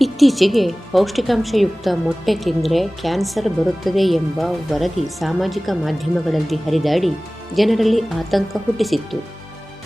ಇತ್ತೀಚೆಗೆ ಪೌಷ್ಟಿಕಾಂಶಯುಕ್ತ ಮೊಟ್ಟೆ ತಿಂದರೆ ಕ್ಯಾನ್ಸರ್ ಬರುತ್ತದೆ ಎಂಬ ವರದಿ ಸಾಮಾಜಿಕ ಮಾಧ್ಯಮಗಳಲ್ಲಿ ಹರಿದಾಡಿ ಜನರಲ್ಲಿ ಆತಂಕ ಹುಟ್ಟಿಸಿತ್ತು.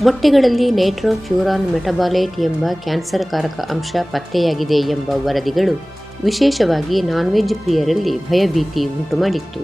ಮೊಟ್ಟೆಗಳಲ್ಲಿ ನೈಟ್ರೋಫ್ಯೂರಾನ್ ಮೆಟಬಾಲೈಟ್ ಎಂಬ ಕ್ಯಾನ್ಸರ್ಕಾರಕ ಅಂಶ ಪತ್ತೆಯಾಗಿದೆ ಎಂಬ ವರದಿಗಳು ವಿಶೇಷವಾಗಿ ನಾನ್ವೆಜ್ ಪ್ರಿಯರಲ್ಲಿ ಭಯಭೀತಿ ಉಂಟುಮಾಡಿತ್ತು.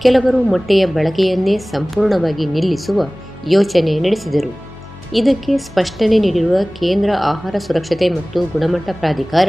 ಕೆಲವರು ಮೊಟ್ಟೆಯ ಬಳಕೆಯನ್ನೇ ಸಂಪೂರ್ಣವಾಗಿ ನಿಲ್ಲಿಸುವ ಯೋಚನೆ ನಡೆಸಿದರು. ಇದಕ್ಕೆ ಸ್ಪಷ್ಟನೆ ನೀಡಿರುವ ಕೇಂದ್ರ ಆಹಾರ ಸುರಕ್ಷತೆ ಮತ್ತು ಗುಣಮಟ್ಟ ಪ್ರಾಧಿಕಾರ,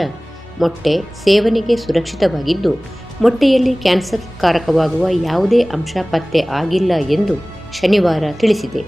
ಮೊಟ್ಟೆ ಸೇವನೆಗೆ ಸುರಕ್ಷಿತವಾಗಿದ್ದು, ಮೊಟ್ಟೆಯಲ್ಲಿ ಕ್ಯಾನ್ಸರ್ ಕಾರಕವಾಗುವ ಯಾವುದೇ ಅಂಶ ಪತ್ತೆ ಆಗಿಲ್ಲ ಎಂದು ಶನಿವಾರ ತಿಳಿಸಿದೆ.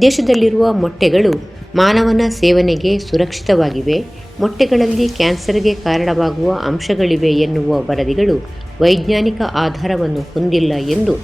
ದೇಶದಲ್ಲಿರುವ ಮೊಟ್ಟೆಗಳು ಮಾನವನ ಸೇವನೆಗೆ ಸುರಕ್ಷಿತವಾಗಿವೆ, ಮೊಟ್ಟೆಗಳಲ್ಲಿ ಕ್ಯಾನ್ಸರ್ಗೆ ಕಾರಣವಾಗುವ ಅಂಶಗಳಿವೆ ಎನ್ನುವ ವರದಿಗಳು ವೈಜ್ಞಾನಿಕ ಆಧಾರವನ್ನು ಹೊಂದಿಲ್ಲ ಎಂದು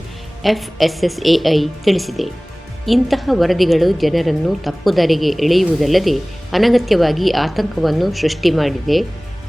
ಎಫ್ಎಸ್ಎಸ್ಎಐ ತಿಳಿಸಿದೆ. ಇಂತಹ ವರದಿಗಳು ಜನರನ್ನು ತಪ್ಪುದಾರಿಗೆ ಎಳೆಯುವುದಲ್ಲದೆ ಅನಗತ್ಯವಾಗಿ ಆತಂಕವನ್ನು ಸೃಷ್ಟಿ ಮಾಡಿದೆ.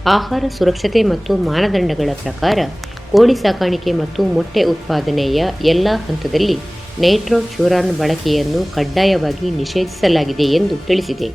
ಆಹಾರ ಸುರಕ್ಷತೆ ಮತ್ತು ಮಾನದಂಡಗಳ ಪ್ರಕಾರ ಕೋಳಿ ಸಾಕಾಣಿಕೆ ಮತ್ತು ಮೊಟ್ಟೆ ಉತ್ಪಾದನೆಯ ಎಲ್ಲ ಹಂತದಲ್ಲಿ ನೈಟ್ರೋಫ್ಯೂರಾನ್ ಬಳಕೆಯನ್ನು ಕಡ್ಡಾಯವಾಗಿ ನಿಷೇಧಿಸಲಾಗಿದೆ ಎಂದು ತಿಳಿಸಿದೆ.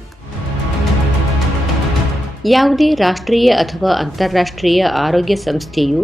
ಯಾವುದೇ ರಾಷ್ಟ್ರೀಯ ಅಥವಾ ಅಂತಾರಾಷ್ಟ್ರೀಯ ಆರೋಗ್ಯ ಸಂಸ್ಥೆಯು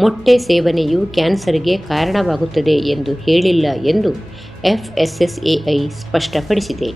ಮೊಟ್ಟೆ ಸೇವನೆಯು ಕ್ಯಾನ್ಸರ್ಗೆ ಕಾರಣವಾಗುತ್ತದೆ ಎಂದು ಹೇಳಿಲ್ಲ ಎಂದು ಎಫ್ಎಸ್ಎಸ್ಎಐ ಸ್ಪಷ್ಟಪಡಿಸಿದೆ.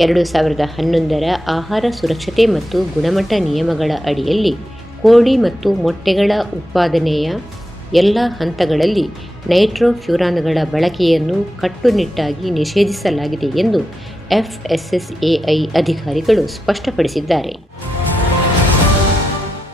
ಎರಡು ಸಾವಿರದ ಹನ್ನೊಂದರ ಆಹಾರ ಸುರಕ್ಷತೆ ಮತ್ತು ಗುಣಮಟ್ಟ ನಿಯಮಗಳ ಅಡಿಯಲ್ಲಿ ಕೋಳಿ ಮತ್ತು ಮೊಟ್ಟೆಗಳ ಉತ್ಪಾದನೆಯ ಎಲ್ಲ ಹಂತಗಳಲ್ಲಿ ನೈಟ್ರೋಫ್ಯೂರಾನ್ಗಳ ಬಳಕೆಯನ್ನು ಕಟ್ಟುನಿಟ್ಟಾಗಿ ನಿಷೇಧಿಸಲಾಗಿದೆ ಎಂದು ಎಫ್ಎಸ್ಎಸ್ಎಐ ಅಧಿಕಾರಿಗಳು ಸ್ಪಷ್ಟಪಡಿಸಿದ್ದಾರೆ.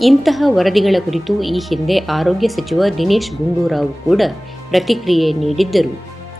ಇಂತಹ ವರದಿಗಳ ಕುರಿತು ಈ ಹಿಂದೆ ಆರೋಗ್ಯ ಸಚಿವ ದಿನೇಶ್ ಗುಂಡೂರಾವ್ ಕೂಡ ಪ್ರತಿಕ್ರಿಯೆ ನೀಡಿದ್ದರು.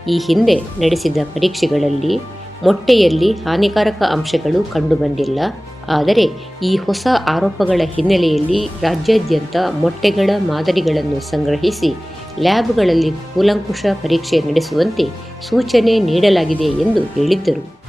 ಈ ಹಿಂದೆ ನಡೆಸಿದ ಪರೀಕ್ಷೆಗಳಲ್ಲಿ ಮೊಟ್ಟೆಯಲ್ಲಿ ಹಾನಿಕಾರಕ ಅಂಶಗಳು ಕಂಡುಬಂದಿಲ್ಲ. ಆದರೆ ಈ ಹೊಸ ಆರೋಪಗಳ ಹಿನ್ನೆಲೆಯಲ್ಲಿ ರಾಜ್ಯಾದ್ಯಂತ ಮೊಟ್ಟೆಗಳ ಮಾದರಿಗಳನ್ನು ಸಂಗ್ರಹಿಸಿ ಲ್ಯಾಬ್ಗಳಲ್ಲಿ ಕೂಲಂಕುಷ ಪರೀಕ್ಷೆ ನಡೆಸುವಂತೆ ಸೂಚನೆ ನೀಡಲಾಗಿದೆ ಎಂದು ಹೇಳಿದ್ದರು.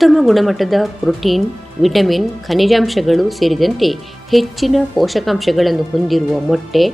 ಉತ್ತಮ ಗುಣಮಟ್ಟದ ಪ್ರೋಟೀನ್, ವಿಟಮಿನ್, ಖನಿಜಾಂಶಗಳು ಸೇರಿದಂತೆ ಹೆಚ್ಚಿನ ಪೋಷಕಾಂಶಗಳನ್ನು ಹೊಂದಿರುವ ಮೊಟ್ಟೆ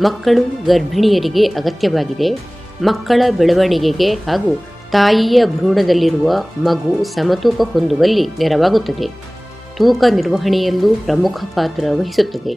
ಮಕ್ಕಳು ಗರ್ಭಿಣಿಯರಿಗೆ ಅಗತ್ಯವಾಗಿದೆ. ಮಕ್ಕಳ ಬೆಳವಣಿಗೆಗೆ ಹಾಗೂ ತಾಯಿಯ ಭ್ರೂಣದಲ್ಲಿರುವ ಮಗು ಸಮತೂಕ ಹೊಂದುವಲ್ಲಿ ನೆರವಾಗುತ್ತದೆ. ತೂಕ ನಿರ್ವಹಣೆಯಲ್ಲೂ ಪ್ರಮುಖ ಪಾತ್ರ ವಹಿಸುತ್ತದೆ.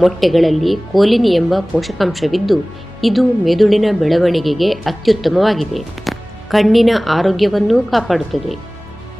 ಮೊಟ್ಟೆಗಳಲ್ಲಿ ಕೋಲಿನ್ ಎಂಬ ಪೋಷಕಾಂಶವಿದ್ದು, ಇದು ಮೆದುಳಿನ ಬೆಳವಣಿಗೆಗೆ ಅತ್ಯುತ್ತಮವಾಗಿದೆ. ಕಣ್ಣಿನ ಆರೋಗ್ಯವನ್ನೂ ಕಾಪಾಡುತ್ತದೆ.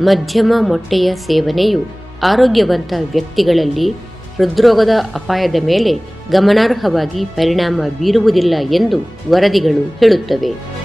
ಮಧ್ಯಮ ಮೊಟ್ಟೆಯ ಸೇವನೆಯು ಆರೋಗ್ಯವಂತ ವ್ಯಕ್ತಿಗಳಲ್ಲಿ ಹೃದ್ರೋಗದ ಅಪಾಯದ ಮೇಲೆ ಗಮನಾರ್ಹವಾಗಿ ಪರಿಣಾಮ ಬೀರುವುದಿಲ್ಲ ಎಂದು ವರದಿಗಳು ಹೇಳುತ್ತವೆ.